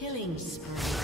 Killing spree.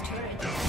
team's turret.